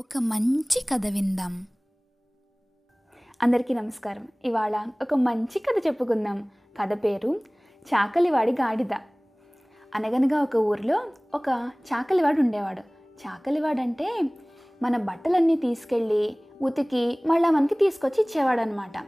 ఒక మంచి కథ విందాం. అందరికీ నమస్కారం. ఇవాళ ఒక మంచి కథ చెప్పుకుందాం. కథ పేరు చాకలివాడి గాడిద. అనగనగా ఒక ఊరిలో ఒక చాకలివాడు ఉండేవాడు. చాకలివాడు అంటే మన బట్టలన్నీ తీసుకెళ్ళి ఉతికి మళ్ళా మనకి తీసుకొచ్చి ఇచ్చేవాడు అనమాట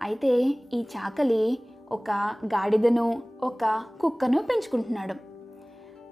అయితే ఈ చాకలి ఒక గాడిదను ఒక కుక్కను పెంచుకుంటున్నాడు.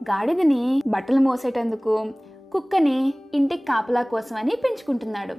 గాడిదని బట్టలు మోసేటందుకు కుక్కని ఇంటికి కాపలా కోసమని పెంచుకుంటున్నాడు.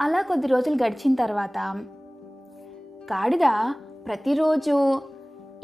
అలా కొద్ది రోజులు గడిచిన తర్వాత గాడిద ప్రతిరోజు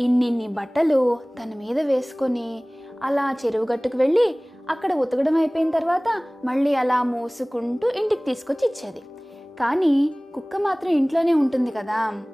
ఇన్నిన్ని బట్టలు తన మీద వేసుకొని అలా చెరువు గట్టుకు వెళ్ళి అక్కడ ఉతకడం అయిపోయిన తర్వాత మళ్ళీ అలా మోసుకుంటూ ఇంటికి తీసుకొచ్చి ఇచ్చేది. కానీ కుక్క మాత్రం ఇంట్లోనే ఉంటుంది కదా.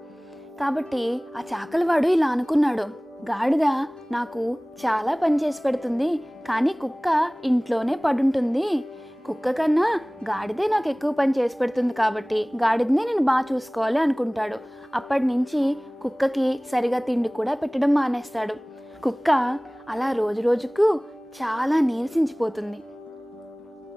కాబట్టి ఆ చాకలివాడు ఇలా అనుకున్నాడు. గాడిద నాకు చాలా పని చేసి పెడుతుంది కానీ కుక్క ఇంట్లోనే పడుంటుంది. కుక్క కన్నా గాడిదే నాకు ఎక్కువ పని చేసి పెడుతుంది కాబట్టి గాడిదనే నేను బాగా చూసుకోవాలి అనుకుంటాడు. అప్పటి నుంచి కుక్కకి సరిగా తిండి కూడా పెట్టడం మానేస్తాడు. కుక్క అలా రోజు రోజుకు చాలా నీరసించిపోతుంది.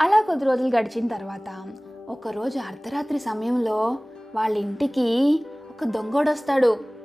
అలా కొద్ది రోజులు గడిచిన తర్వాత ఒకరోజు అర్ధరాత్రి సమయంలో వాళ్ళ ఇంటికి ఒక దొంగోడొస్తాడు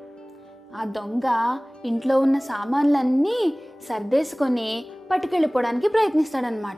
ఆ దొంగ ఇంట్లో ఉన్న సామాన్లన్నీ సర్దేసుకొని పట్టుకెళ్ళిపోవడానికి ప్రయత్నిస్తాడనమాట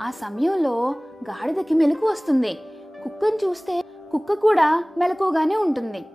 ఆ సమయంలో గాడిదకి మెలకు వస్తుంది. కుక్కను చూస్తే కుక్క కూడా మెలకుగానే ఉంటుంది.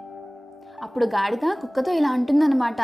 అప్పుడు గాడిద కుక్కతో ఇలా అంటుందన్నమాట.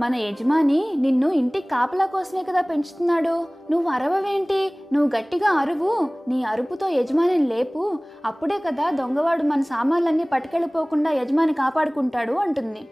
మన యజమాని నిన్ను ఇంటికి కాపలా కోసమే కదా పెంచుతున్నాడు? నువ్వు అరవవేంటి? నువ్వు గట్టిగా అరువు. నీ అరుపుతో యజమానిని లేపు. అప్పుడే కదా దొంగవాడు మన సామాన్లన్నీ పట్టుకెళ్ళిపోకుండా యజమాని కాపాడుకుంటాడు అంటుంది.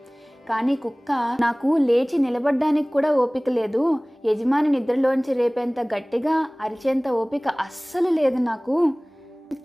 కానీ కుక్క నాకు లేచి నిలబడ్డానికి కూడా ఓపిక లేదు. యజమాని నిద్రలోంచి రేపేంత గట్టిగా అరిచేంత ఓపిక అస్సలు లేదు నాకు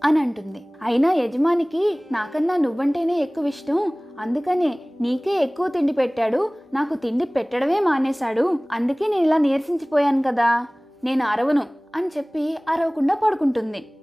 అని అంటుంది. అయినా యజమానికి నాకన్నా నువ్వంటేనే ఎక్కువ ఇష్టం. అందుకనే నీకే ఎక్కువ తిండి పెట్టాడు. నాకు తిండి పెట్టడమే మానేశాడు. అందుకే నేను ఇలా నీరసించిపోయాను కదా. నేను అరవను అని చెప్పి అరవకుండా పడుకుంటుంది.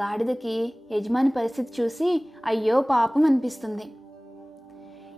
గాడిదకి యజమాని పరిస్థితి చూసి అయ్యో పాపం అనిపిస్తుంది.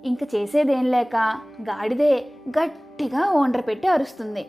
ఇంక చేసేదేం లేక గాడిదే గట్టిగా ఓండ్ర పెట్టి అరుస్తుంది.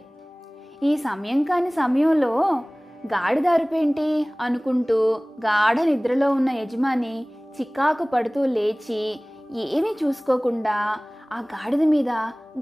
ఈ సమయం కాని సమయంలో గాడిద అరుపేంటి అనుకుంటూ గాఢ నిద్రలో ఉన్న యజమాని చికాకు పడుతూ లేచి ఏమీ చూసుకోకుండా ఆ గాడిద మీద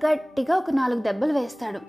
గట్టిగా ఒక నాలుగు దెబ్బలు వేస్తాడు.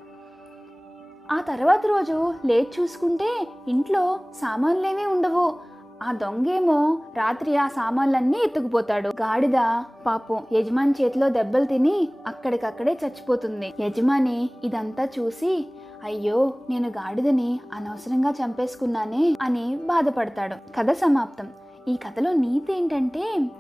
ఆ తర్వాత రోజు లేచి చూసుకుంటే ఇంట్లో సామాన్లేమీ ఉండవు. ఆ దొంగేమో రాత్రి ఆ సామాన్లన్నీ ఎత్తుకుపోతాడు. గాడిద పాపం యజమాని చేతిలో దెబ్బలు తిని అక్కడికక్కడే చచ్చిపోతుంది. యజమాని ఇదంతా చూసి అయ్యో నేను గాడిదని అనవసరంగా చంపేసుకున్నానే అని బాధపడతాడు. కథ సమాప్తం. ఈ కథలో నీతి ఏంటంటే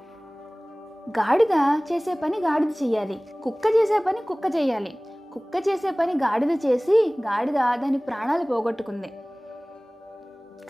గాడిద చేసే పని గాడిద చేయాలి. కుక్క చేసే పని కుక్క చేయాలి. కుక్క చేసే పని గాడిద చేసి గాడిద దాని ప్రాణాలు పోగొట్టుకుంది.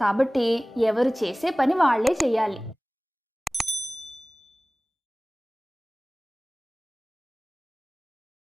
కాబట్టి ఎవరు చేసే పని వాళ్ళే చేయాలి.